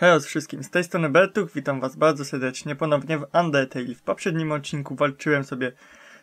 Hej wszystkim, z tej strony Bertuch, witam was bardzo serdecznie ponownie w Undertale. W poprzednim odcinku walczyłem sobie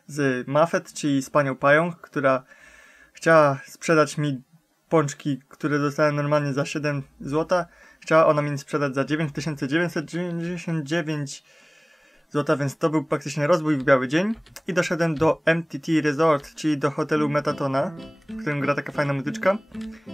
z Mafet, czyli z panią Pająk, która chciała sprzedać mi pączki, które dostałem normalnie za 7 zł. Chciała ona mi sprzedać za 9999 zł, więc to był praktycznie rozbój w biały dzień. I doszedłem do MTT Resort, czyli do hotelu Metatona, w którym gra taka fajna muzyczka.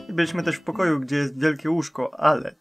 I byliśmy też w pokoju, gdzie jest wielkie łóżko, ale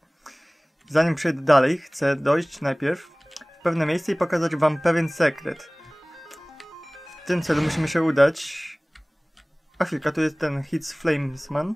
Zanim przejdę dalej, chcę dojść najpierw w pewne miejsce i pokazać wam pewien sekret. W tym celu musimy się udać... A chwilka, tu jest ten Hits Flamesman.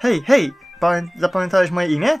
Hej, hej! Pamię zapamiętałeś moje imię?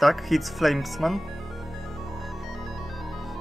Tak, Hits Flamesman.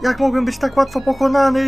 Jak mogłem być tak łatwo pokonany?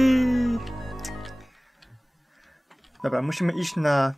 Dobra, musimy iść na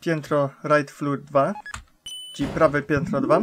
piętro Right Floor 2, czyli prawe piętro 2.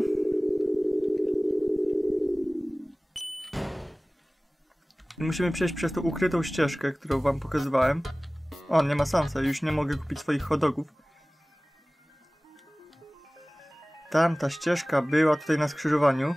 Musimy przejść przez tą ukrytą ścieżkę, którą wam pokazywałem. O, nie ma sansa, już nie mogę kupić swoich hodogów. Tamta ścieżka była tutaj na skrzyżowaniu.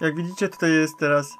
Jak widzicie, tutaj jest teraz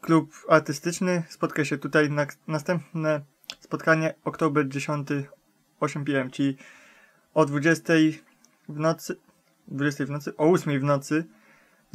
klub artystyczny. Spotka się tutaj na następne spotkanie oktober 10 8 pm, czyli o 20 w nocy, 20 w nocy, o 8 w nocy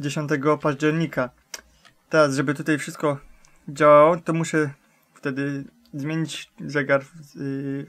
10 października. Teraz, żeby tutaj wszystko działało, to muszę wtedy zmienić zegar w,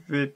w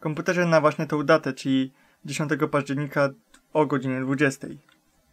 komputerze na właśnie tą datę, czyli 10 października o godzinie 20.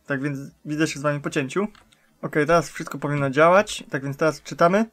Tak więc widzę się z wami po cięciu. Ok, teraz wszystko powinno działać. Tak więc teraz czytamy.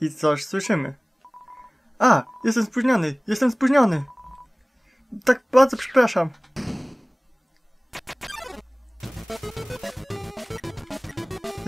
I coś słyszymy. A, jestem spóźniony, jestem spóźniony. Tak bardzo przepraszam.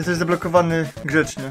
Jesteś zablokowany grzecznie.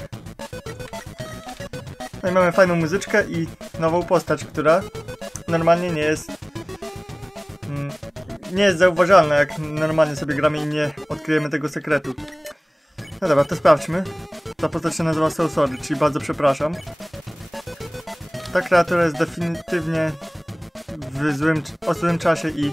No i mamy fajną muzyczkę i nową postać, która normalnie nie jest... Mm, nie jest zauważalna, jak normalnie sobie gramy i nie odkryjemy tego sekretu. No dobra, to sprawdźmy. Ta postać się nazywa So Sorry, czyli bardzo przepraszam. Ta kreatura jest definitywnie w złym, o złym czasie i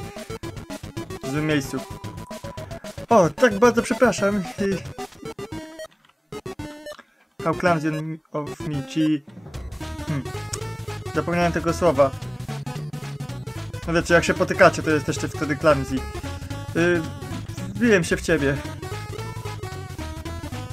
w złym miejscu. O, tak bardzo przepraszam. How of me, ci... Hmm. Zapomniałem tego słowa. No wiecie, jak się potykacie, to jesteście wtedy clumsy. Yy, wbiłem się w ciebie.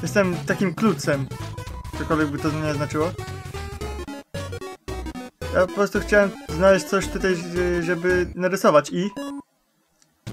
Jestem takim klucem. Cokolwiek by to nie znaczyło. Ja po prostu chciałem znaleźć coś tutaj, żeby narysować i...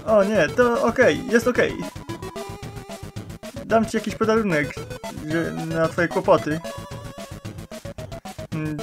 O nie, to okej, okay, jest okej. Okay. Dam ci jakiś podarunek na twoje kłopoty. Mm,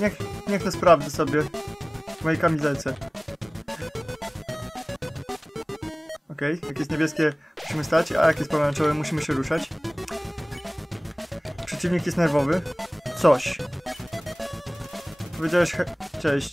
niech, niech to sprawdzę sobie w mojej kamizelce. Okej, okay. jak jest niebieskie musimy stać, a jak jest pomarańczowe musimy się ruszać. Przeciwnik jest nerwowy. Coś. Powiedziałeś cześć.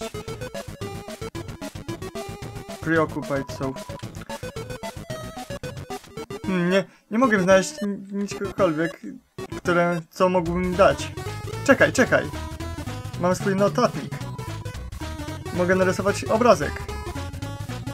Preoccupied so. Hmm, nie, nie mogę znaleźć niczegokolwiek, które, co mógłbym dać. Czekaj, czekaj. Mam swój notatnik. Mogę narysować obrazek.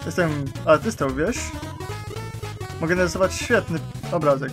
Jestem artystą, wiesz? Mogę narysować świetny obrazek.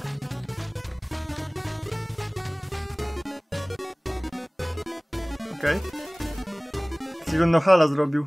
Okej. Okay. Takiego nohala zrobił.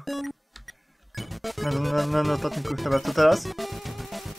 Na, na, na notatniku chyba. Co teraz?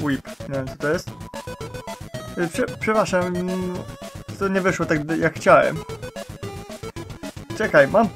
Whip. Nie wiem co to jest. Prze, przepraszam. To nie wyszło tak jak chciałem. Czekaj, mam...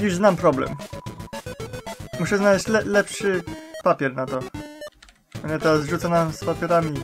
Już znam problem. Muszę znaleźć le lepszy papier na to. On teraz rzuca nam z papierami.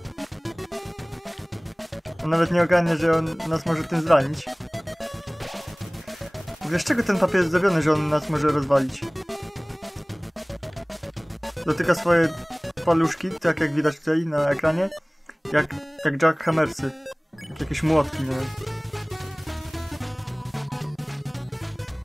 On nawet nie ogarnia, że on nas może tym zranić. Wiesz czego ten papier jest zrobiony, że on nas może rozwalić? Dotyka swoje paluszki, tak jak widać tutaj na ekranie, jak, jak Jack Hammersy. Jak jakieś młotki, nie wiem.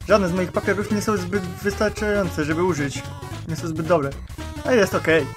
Żadne z moich papierów nie są zbyt wystarczające, żeby użyć. Nie są zbyt dobre. A jest okej. Okay.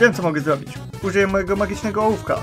Wiem co mogę zrobić. Użyję mojego magicznego ołówka.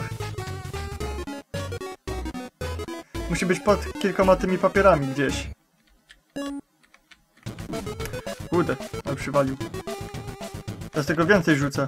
Musi być pod kilkoma tymi papierami gdzieś. Kurde, ale przywalił. Teraz tego więcej rzucę.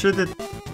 Trzy d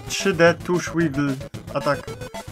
3D tush wiggle atak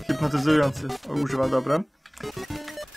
hipnotyzujący używa, dobra.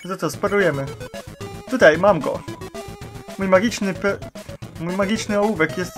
Za co, sparujemy. Tutaj, mam go. Mój magiczny pe... Mój magiczny ołówek jest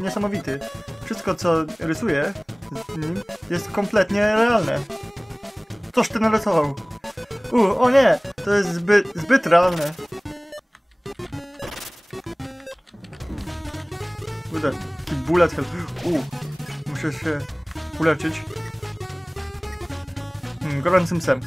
niesamowity. Wszystko, co rysuję z nim, jest kompletnie realne. Coś ty narysował? U, o nie! To jest zbyt, zbyt realne. Kurde, bullet hell. U, muszę się uleczyć. Mm, gorącym psem.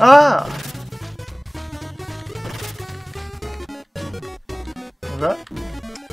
A! Dobra.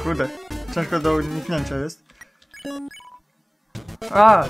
Kurde, ciężko do uniknięcia jest. A!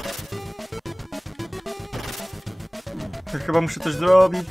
To chyba muszę coś zrobić.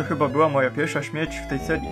To chyba była moja pierwsza śmierć w tej serii.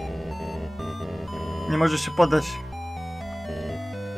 Nie możesz się poddać.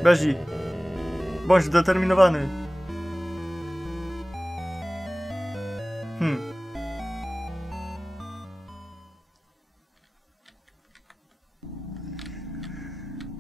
Bezi, bądź zdeterminowany. Hmm.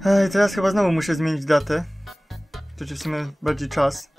Ej, teraz chyba znowu muszę zmienić datę. To ci w sumie bardziej czas.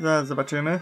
Zaraz zobaczymy.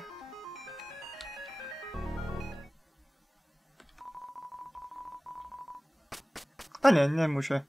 A nie, nie muszę.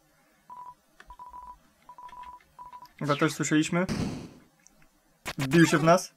Chyba też słyszeliśmy. Wbił się w nas.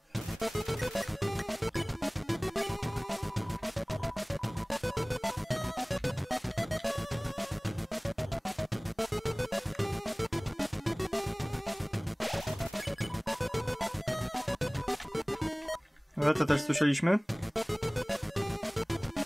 Też słyszeliśmy.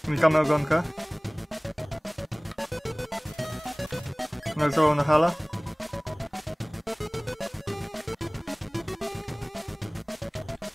Witamy ogonka. Narysował na hala.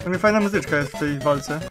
Ale fajna muzyczka jest w tej walce.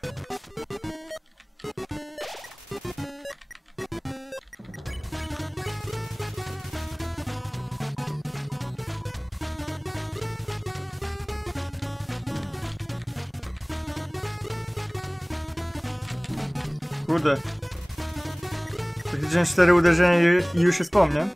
Faktycznie cztery uderzenia i- już jest po mnie.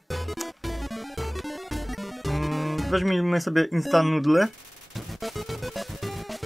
Mm, Weźmiemy sobie instant noodle.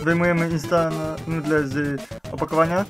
Wyjmujemy instant noodle z opakowania.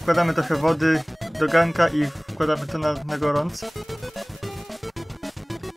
Wkładamy trochę wody do garnka i wkładamy to na, na gorąc.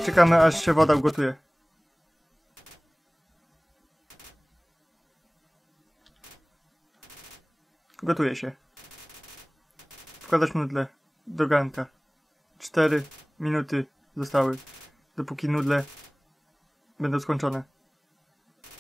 Czekamy aż się woda ugotuje. Gotuje się. Wkładać nudle do garnka. 4 minuty zostały, dopóki nudle będą skończone.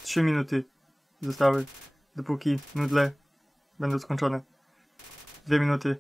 3 minuty zostały, dopóki nudle będą skończone. 2 minuty.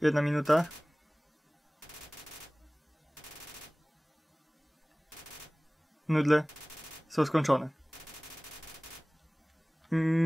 1 minuta. Nudle są skończone.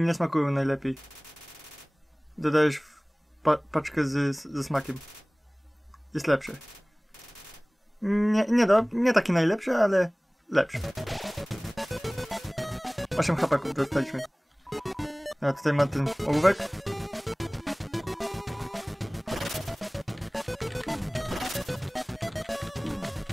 Nie smakują najlepiej dodajesz w pa paczkę z, ze smakiem. Jest lepszy. Nie, nie, do, nie taki najlepszy, ale lepszy. 8 hapaków dostaliśmy. A tutaj ma ten ołówek.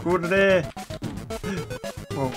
Kurde! Wow.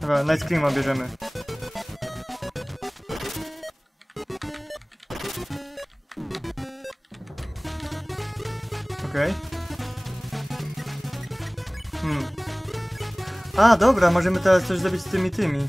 Dobra, Night Creama bierzemy. Okej. Hmm. A, dobra, możemy teraz coś zrobić z tymi tymi.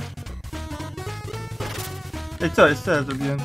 Ej, co jest? Co ja zrobiłem?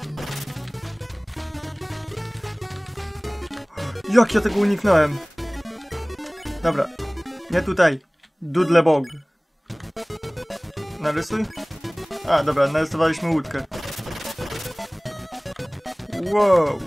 Jak ja tego uniknąłem? Dobra. Nie tutaj. Dudlebog. Narysuj. A, dobra, narysowaliśmy łódkę. Wow.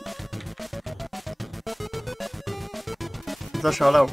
Zaszalał.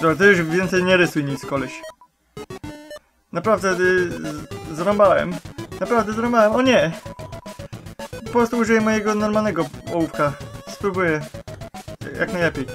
Dobra, ty już więcej nie rysuj nic, koleś. Naprawdę y, zrąbałem. Naprawdę zrąbałem. O nie! Po prostu użyję mojego normalnego ołówka. Spróbuję jak najlepiej.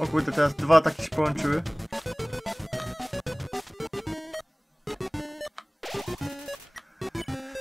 O kurde, teraz dwa ataki się połączyły.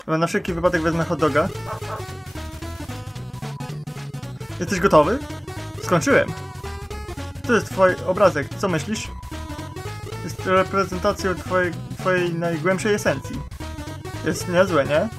Na wszelki wypadek wezmę hot doga. Jesteś gotowy? Skończyłem. To jest twój obrazek, co myślisz? Jest reprezentacją twojej, twojej najgłębszej esencji. Jest niezłe, nie?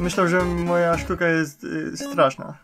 Myślał, że moja sztuka jest y, straszna.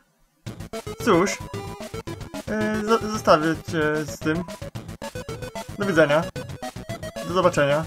Cóż, y, zo- zostawię cię z tym. Do widzenia. Do zobaczenia.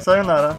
Sayonara.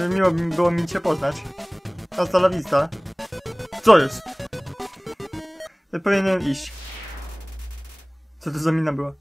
Y, Miło mi było mi cię poznać. Hasta la vista. Co jest? Ja powinienem iść. Co to za mina była?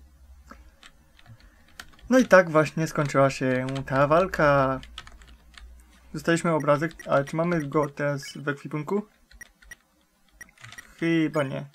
No i tak właśnie skończyła się ta walka. Dostaliśmy obrazek, ale czy mamy go teraz w ekwipunku? Chyba nie.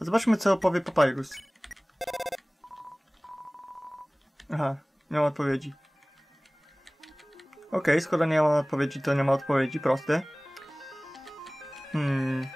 Zobaczmy co powie Papyrus. Aha, nie ma odpowiedzi. Okej, skoro nie ma odpowiedzi, to nie ma odpowiedzi, proste. Hmm.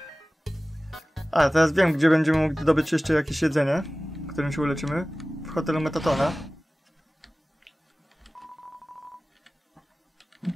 A, teraz wiem, gdzie będziemy mogli zdobyć jeszcze jakieś jedzenie, którym się uleczymy. W hotelu Metatona.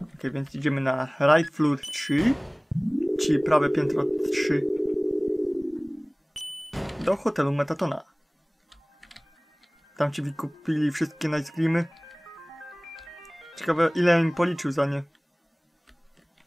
Ok, więc idziemy na right floor 3, czyli prawe piętro 3. Do hotelu Metatona. Tam ci wykupili wszystkie night creamy. Ciekawe, ile im policzył za nie.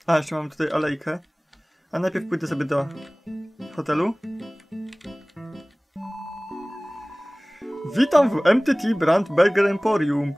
A, jeszcze mam tutaj alejkę. A najpierw pójdę sobie do hotelu. Witam w MTT Brand Burger Emporium.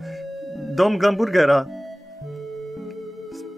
Dom Gamburgera.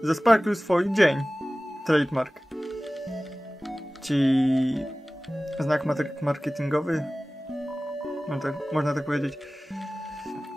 Zasparkluj swój dzień. Trademark. Ci znak mar- marketingowy. No tak, można tak powiedzieć.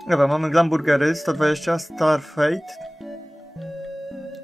Dobra, mamy Glamburgery 120, Starfate.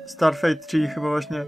Starfate, czyli chyba właśnie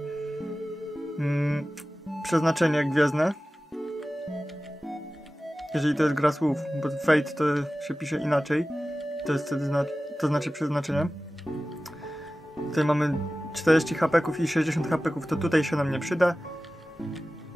mm, przeznaczenie gwiezdne. Jeżeli to jest gra słów, bo Fate to się pisze inaczej. To jest wtedy zna to znaczy przeznaczenie. Tutaj mamy 40 hapeków i 60 hapeków, to tutaj się nam nie przyda.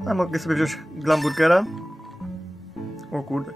A mogę sobie wziąć Glamburgera. O kurde.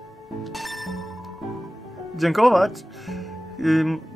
Dziękować.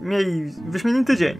Miej wyśmienity dzień.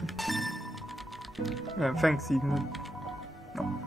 Nie wiem, fancy. No. no.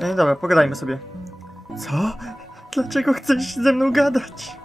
E, dobra, pogadajmy sobie. Co? Dlaczego chcesz ze mną gadać?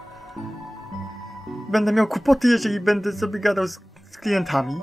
Będę miał kłopoty, jeżeli będę sobie gadał z, z klientami.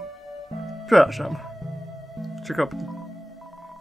Przepraszam. Trzy kropki.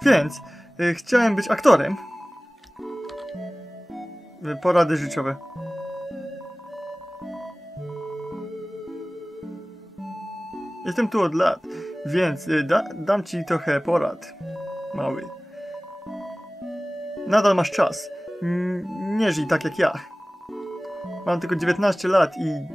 Więc, y, chciałem być aktorem. Y, porady życiowe. Jestem tu od lat, więc y, da, dam ci trochę porad, mały. Nadal masz czas. Nie żyj tak jak ja. Mam tylko 19 lat i...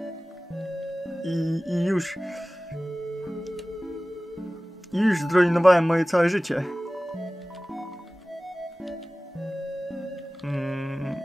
I, i już... I już zrujnowałem moje całe życie. Mm,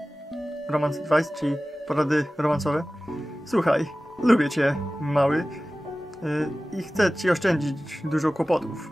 romance advice, czyli porady romansowe. Słuchaj, lubię cię, mały. Y, i chcę ci oszczędzić dużo kłopotów.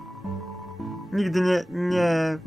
Nigdy nie, nie,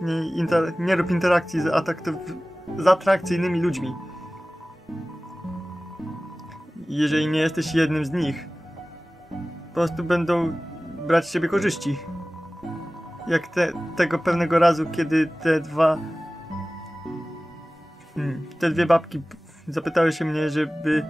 nie, inter, nie rób interakcji z, atraktyw, z atrakcyjnymi ludźmi. Jeżeli nie jesteś jednym z nich, po prostu będą brać z ciebie korzyści. Jak te, tego pewnego razu, kiedy te dwa. Hmm, te dwie babki zapytały się mnie, żeby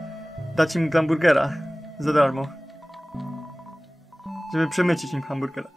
dać im hamburgera za darmo. Żeby przemycić im hamburgera.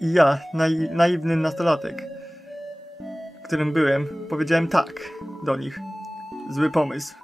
I ja, nai naiwny nastolatek, którym byłem, powiedziałem tak do nich. Zły pomysł.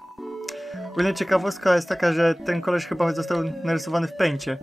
Ogólnie ciekawostka jest taka, że ten koleś chyba został narysowany w pęcie.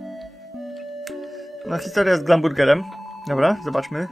No, historia z Glamburgerem. Dobra, zobaczmy.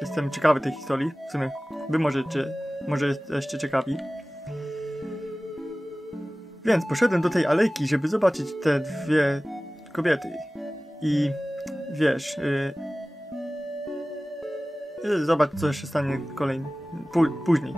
Jestem ciekawy tej historii. W sumie, wy możecie, może jesteście ciekawi. Więc poszedłem do tej alejki, żeby zobaczyć te dwie kobiety. I wiesz, y, y, zobacz co się stanie kolejny, pó- później.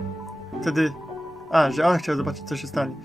Wtedy, a, że on chciał zobaczyć co się stanie.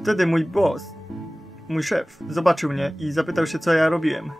Wtedy mój boss mój szef zobaczył mnie i zapytał się, co ja robiłem.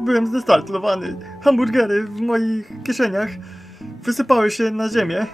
Byłem zdestartowany. Hamburgery w moich kieszeniach wysypały się na ziemię.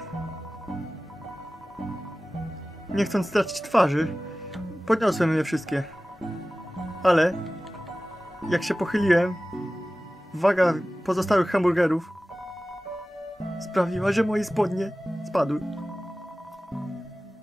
Nie chcąc stracić twarzy, podniosłem je wszystkie. Ale jak się pochyliłem, waga pozostałych hamburgerów sprawiła, że moje spodnie spadły.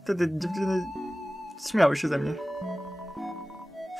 Wtedy dziewczyny śmiały się ze mnie.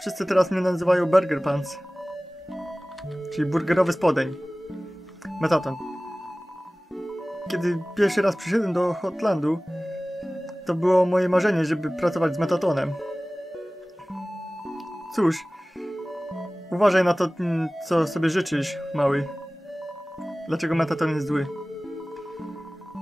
Wszyscy teraz mnie nazywają Burger Pants. Czyli burgerowy spodeń. Metaton. Kiedy pierwszy raz przyszedłem do Hotlandu, to było moje marzenie, żeby pracować z Metatonem. Cóż, uważaj na to, mm, co sobie życzysz, mały. Dlaczego Metaton jest zły?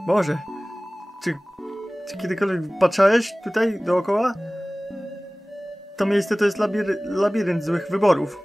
Boże, czy, czy kiedykolwiek patrzałeś tutaj dookoła? To miejsce to jest labiry labirynt złych wyborów.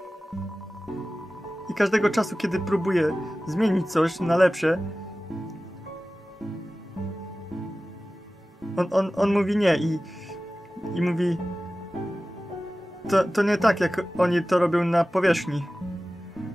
I każdego czasu, kiedy próbuję zmienić coś na lepsze, on, on, on mówi nie i, i mówi to, to nie tak, jak oni to robią na powierzchni.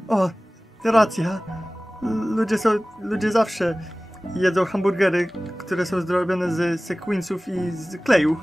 O, racja. Ludzie są, ludzie zawsze jedzą hamburgery, które są zrobione z sekwinsów i z kleju.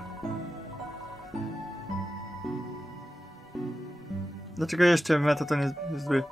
Dlaczego jeszcze metaton jest zły?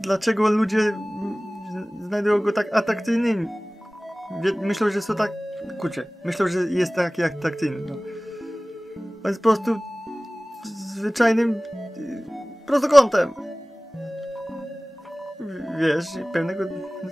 Dlaczego ludzie znajdują go tak atrakcyjnym? Myślą, że są tak... Kurczę, myślą, że jest taki atrakcyjny, no. On jest po prostu zwyczajnym y, prostokątem. Wiesz, pewnego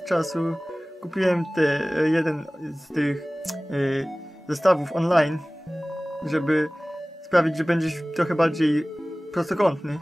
czasu kupiłem te, jeden z tych y, zestawów online, żeby sprawić, że będziesz trochę bardziej prostokątny.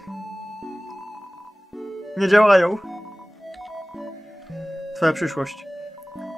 Nie działają. Twoja przyszłość.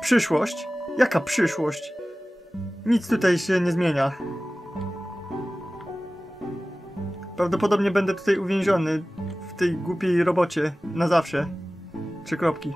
Przyszłość? Jaka przyszłość? Nic tutaj się nie zmienia. Prawdopodobnie będę tutaj uwięziony w tej głupiej robocie na zawsze. Trzy kropki.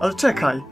Ale czekaj!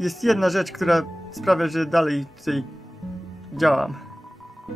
Jest jedna rzecz, która sprawia, że dalej tutaj działam.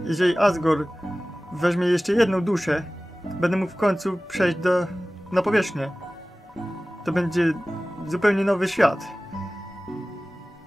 Jeżeli Asgore weźmie jeszcze jedną duszę, będę mógł w końcu przejść do, na powierzchnię. To będzie zupełnie nowy świat.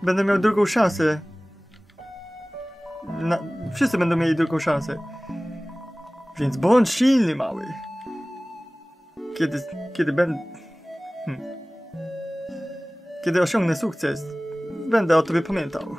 Będę miał drugą szansę. Na, wszyscy będą mieli drugą szansę. Więc bądź silny, mały. Kiedy, kiedy będę... Hmm. Kiedy osiągnę sukces, będę o tobie pamiętał.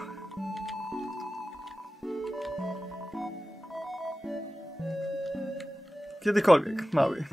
Kiedykolwiek, mały.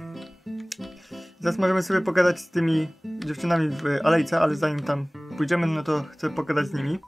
Teraz możemy sobie pogadać z tymi dziewczynami w alejce, ale zanim tam pójdziemy, no to chcę pogadać z nimi.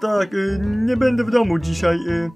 Tak, y, nie będę w domu dzisiaj. Y,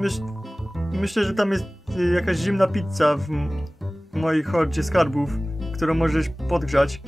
myśl, myślę, że tam jest y, jakaś zimna pizza w mojej hordzie skarbów, którą możesz podgrzać.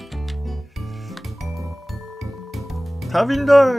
Ta winda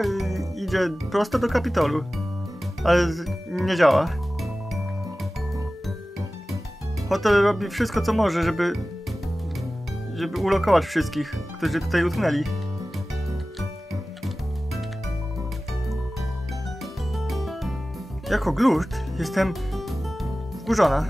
idzie prosto do Kapitolu, ale nie działa. Hotel robi wszystko, co może, żeby żeby ulokować wszystkich, którzy tutaj utknęli. Jako glut jestem wkurzona.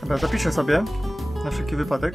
Dobra, zapiszę sobie na wszelki wypadek.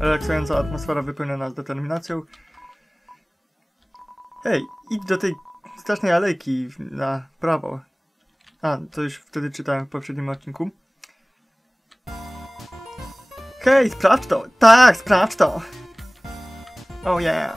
Relaksująca atmosfera wypełnia nas determinacją. Ej, idź do tej strasznej alejki na prawo. A, to już wtedy czytałem w poprzednim odcinku. Hej, sprawdź to! Tak, sprawdź to! Oh yeah!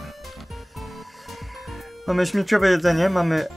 Mamy śmieciowe jedzenie, mamy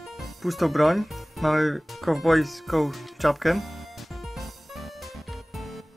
pustą broń, mamy kowbojską czapkę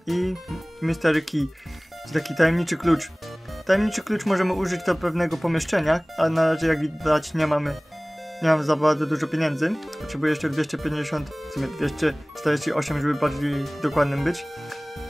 i Mystery Key, czyli taki tajemniczy klucz. Tajemniczy klucz możemy użyć do pewnego pomieszczenia, ale na razie jak widać nie mamy nie mam za bardzo dużo pieniędzy. Potrzebuję jeszcze 250, w sumie 248, żeby bardziej dokładnym być.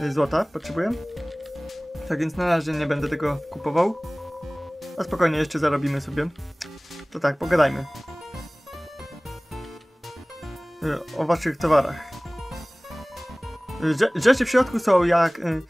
Złota potrzebuję. Tak więc na razie nie będę tego kupował. A spokojnie jeszcze zarobimy sobie. To tak, pogadajmy. Y, O waszych towarach. Rze rzeczy w środku są jak... Y,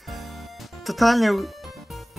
totalnie...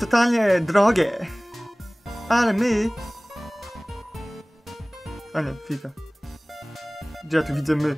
Totalnie drogie. Ale my... A nie, chwilkę. Gdzie ja tu widzę my?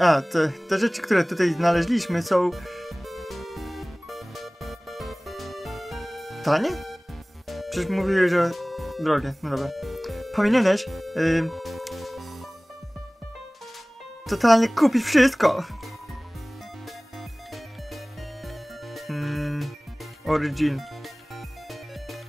A, te, te rzeczy, które tutaj znaleźliśmy są... Tanie? Przecież mówiłeś, że drogie. No dobra. Powinieneś... Yy, totalnie kupić wszystko! Mm, origin.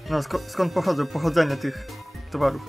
No, skąd pochodzą? Pochodzenie tych towarów.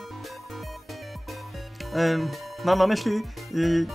Mam na myśli, y,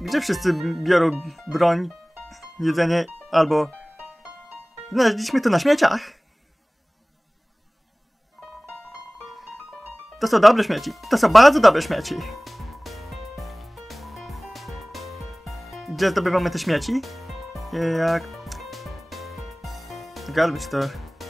gdzie, wszyscy biorą broń, jedzenie albo... Znaleźliśmy to na śmieciach. To są dobre śmieci. To są bardzo dobre śmieci. Gdzie zdobywamy te śmieci? Jak... Garbage to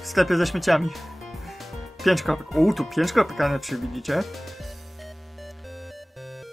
w sklepie ze śmieciami. 5 kropek. U, tu 5 kropek, 3, widzicie?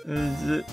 Z...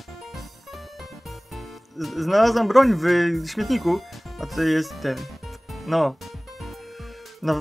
Z... Znalazłem broń w śmietniku, a to jest ten... No... No...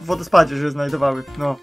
W wodospadzie, że znajdowały, no.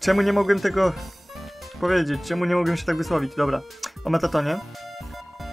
Czemu nie mogłem tego powiedzieć? Czemu nie mogłem się tak wysłowić? Dobra. O metatonie.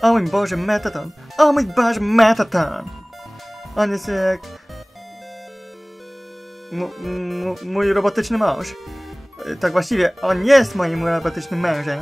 O mój Boże, metaton! O mój Boże, metaton! On jest jak... M mój robotyczny mąż. Tak właściwie, on jest moim robotycznym mężem.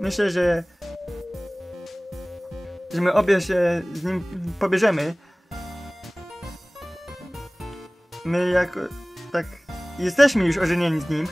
Myślę, że... że my obie się z nim pobierzemy. My jako... tak... jesteśmy już ożenieni z nim.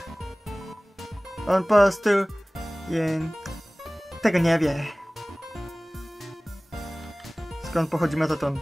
On po prostu... Je, tego nie wie. Skąd pochodzi metaton?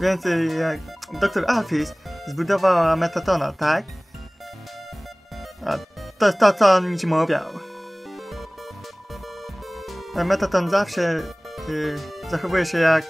Więc y, jak dr Alphys zbudowała metatona, tak? A to jest to, co mi ci mówił. A metaton zawsze y, zachowuje się jak...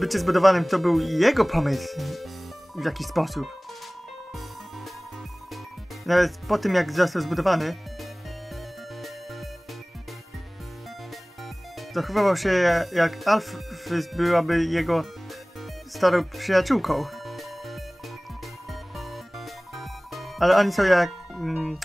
Bycie zbudowanym to był jego pomysł w jakiś sposób. Nawet po tym jak został zbudowany, zachowywał się jak, Alphys byłaby jego starą przyjaciółką. Ale oni są jak... Mm,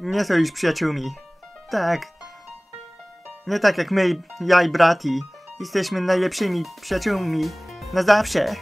nie są już przyjaciółmi. Tak. Nie tak jak my, ja i Brati. Jesteśmy najlepszymi przyjaciółmi na zawsze.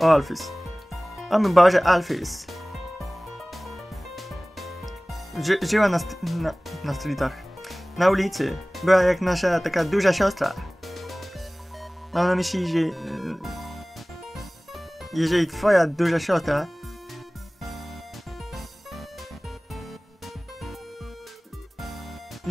O Alphys. O mój Boże, Alphys. Ży żyła na, st na, na streetach. Na ulicy. Była jak nasza taka duża siostra. Mam na myśli, że... Jeżeli twoja duża siostra...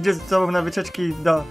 Idzie z tobą na wycieczki do...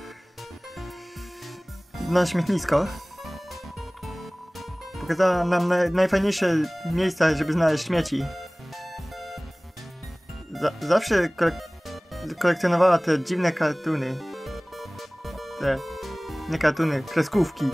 Na śmietnisko. Pokazała nam na, najfajniejsze miejsca, żeby znaleźć śmieci. Za zawsze kolek kolekcjonowała te dziwne kartuny. Te... Nie kartuny, kreskówki.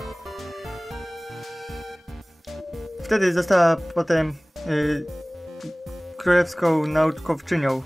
Wtedy została potem yy, królewską naukowczynią.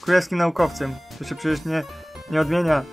Królewskim naukowcem. To się przecież nie, nie odmienia.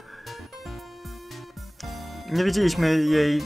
Nie wiedzieliśmy jej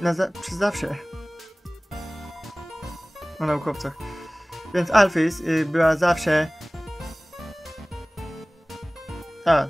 na za przez zawsze. O naukowcach. Więc Alphys y, była zawsze a,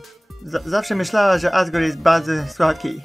zawsze myślała, że Asgore jest bardzo słodki.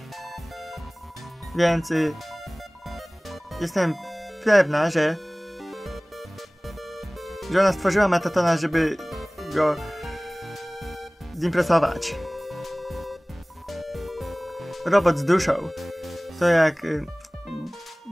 Więc y, jestem pewna, że że ona stworzyła Metatona, żeby go zimpresować. Robot z duszą to jak y,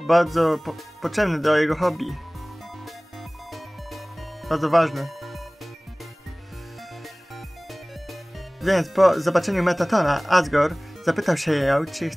bardzo po potrzebny do jego hobby. Bardzo ważny. Więc po zobaczeniu Metatona, Asgore zapytał się ją, czy,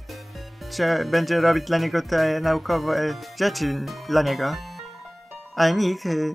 czy będzie robić dla niego te naukowe rzeczy dla niego. Ale nikt y,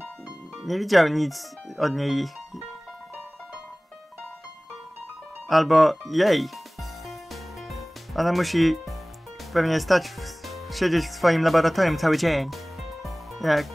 nie widział nic od niej. Albo jej. Ona musi pewnie stać, w, siedzieć w swoim laboratorium cały dzień. Jak...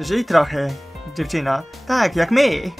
Żyj trochę, dziewczyna. Tak, jak my.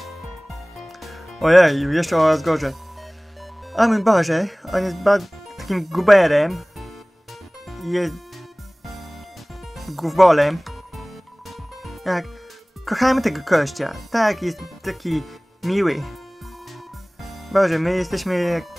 Ojej, jeszcze o Asgorze. O mój Boże, on jest takim guberem. Jest główbolem. Jak kochamy tego kościa. Tak, jest taki miły. Boże, my jesteśmy jak...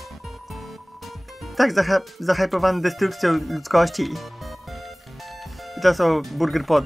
tak zaha zahypowani destrukcją ludzkości. I to są burger pod...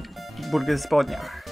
burger spodniach.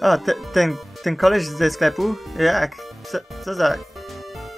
A, te, ten, ten koleś ze sklepu? Jak? Co, co za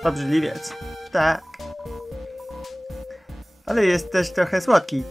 obrzydliwiec. Tak. Ale jest też trochę słodki.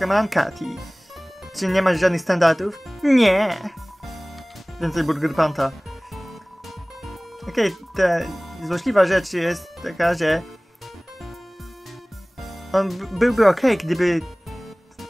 Come on, Katy. Czy nie masz żadnych standardów? Nie. Więcej Burger Panta. Okej, okay, ta złośliwa rzecz jest taka, że on byłby ok, gdyby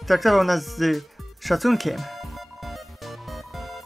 traktował nas z szacunkiem.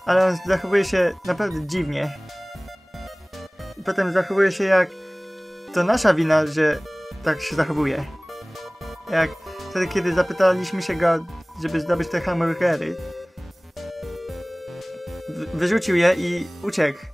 Ale on zachowuje się naprawdę dziwnie. I potem zachowuje się jak... To nasza wina, że tak się zachowuje. Jak wtedy, kiedy zapytaliśmy się go, żeby zdobyć te hamburgery. Wyrzucił je i uciekł.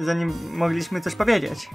Zanim mogliśmy coś powiedzieć.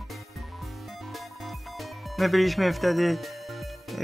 My byliśmy wtedy...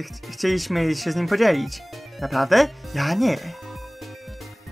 Ch chcieliśmy się z nim podzielić. Naprawdę? Ja nie.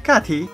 Katy?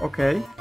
Okej. Okay.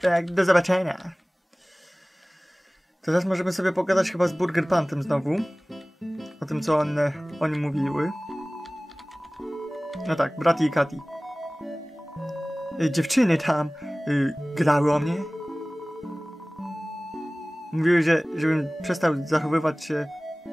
Tak, do zobaczenia. Teraz możemy sobie pogadać chyba z Burger Pantem znowu. O tym, co one, oni mówiły. No tak, Brati i Kati. Y, dziewczyny tam y, grały o mnie. Mówiły, że żebym przestał zachowywać się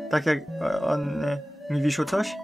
tak, jak one mi wiszą coś.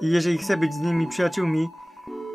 I jeżeli chcę być z nimi przyjaciółmi,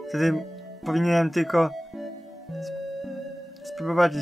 wtedy powinienem tylko spróbować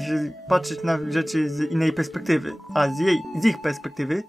patrzeć na rzeczy z innej perspektywy. A z jej, z ich perspektywy,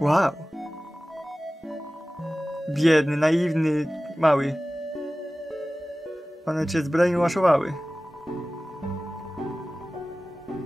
wow. Biedny, naiwny, mały. One cię zbrainwashowały.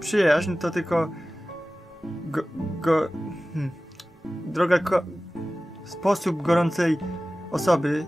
Przyjaźń to tylko go, go, hmm, droga ko sposób gorącej osoby,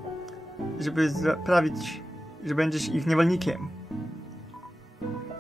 żeby sprawić, że będziesz ich niewolnikiem.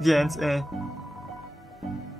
Więc, y,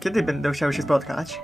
kiedy będę chciał się spotkać?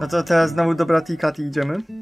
No to teraz znowu do Brati i Kati idziemy.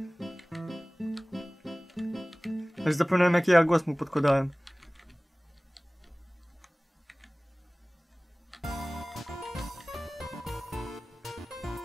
Już zapomniałem jaki ja głos mu podkładałem.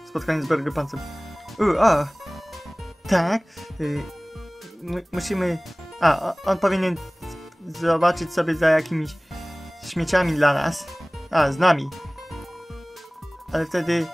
Spotkanie z Burger Pancem. U, a! Tak? Y, musimy... A, on powinien zobaczyć sobie za jakimiś śmieciami dla nas. A, z nami. Ale wtedy...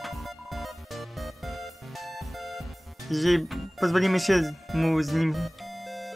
Jeżeli pozwolimy się mu z nim...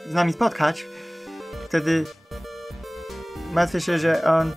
z nami spotkać, wtedy martwię się, że on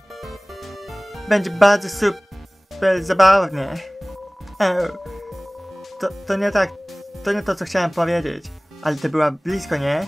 będzie bardzo super zabawny. To, to nie tak, to nie to co chciałem powiedzieć, ale to była blisko, nie?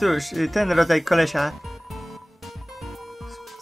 Cóż, y, ten rodzaj kolesia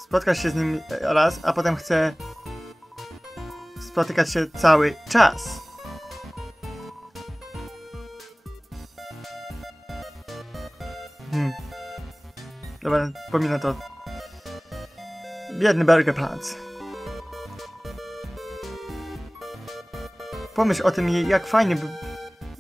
spotkasz się z nim raz, a potem chce spotykać się cały czas. Dobra, pominę to. Biedny Burger Pants. Pomyśl o tym, jak fajnie,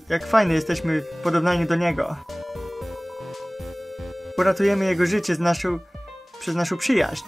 jak fajnie jesteśmy porównani do niego. Uratujemy jego życie z naszą, przez naszą przyjaźń.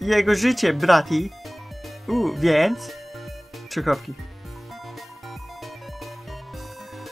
Jego życie, brati. U, więc... Trzy kropki.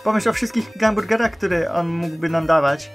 Pomyśl o wszystkich hamburgerach, które on mógłby nam dawać.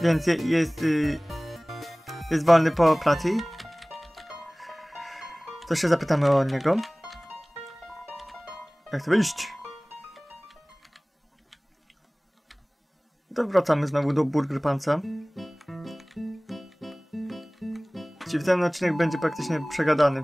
Więc je, jest... Y, jest wolny po pracy. To się zapytamy o niego. Jak to wyjść? To wracamy znowu do Burger Panca. Czyli ten odcinek będzie praktycznie przegadany.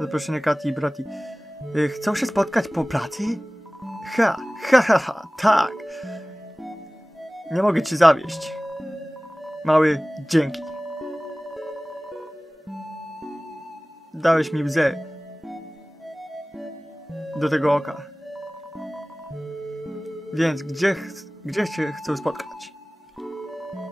Zaproszenie Kati i Brati. Y, chcą się spotkać po pracy? Ha, ha, ha, ha, tak. Nie mogę ci zawieść. Mały, dzięki. Dałeś mi łzę do tego oka. Więc gdzie, gdzie się chcą spotkać?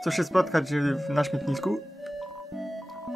Chcą się spotkać na śmietnisku?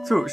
Cóż.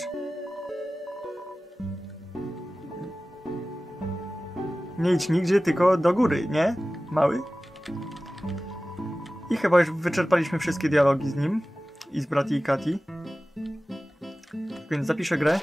Nie idź nigdzie, tylko do góry, nie? Mały? I chyba już wyczerpaliśmy wszystkie dialogi z nim i z Brati i Kati. Więc zapiszę grę.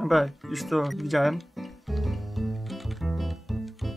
Dobra, już to widziałem.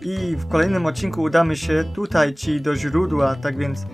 I w kolejnym odcinku udamy się tutaj ci do źródła, tak więc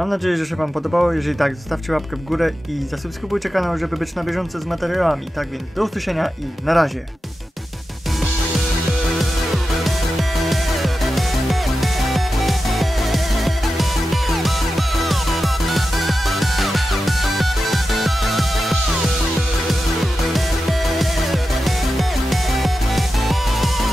mam nadzieję, że się wam podobało. Jeżeli tak, zostawcie łapkę w górę i zasubskrybujcie kanał, żeby być na bieżąco z materiałami. Tak więc do usłyszenia i na razie.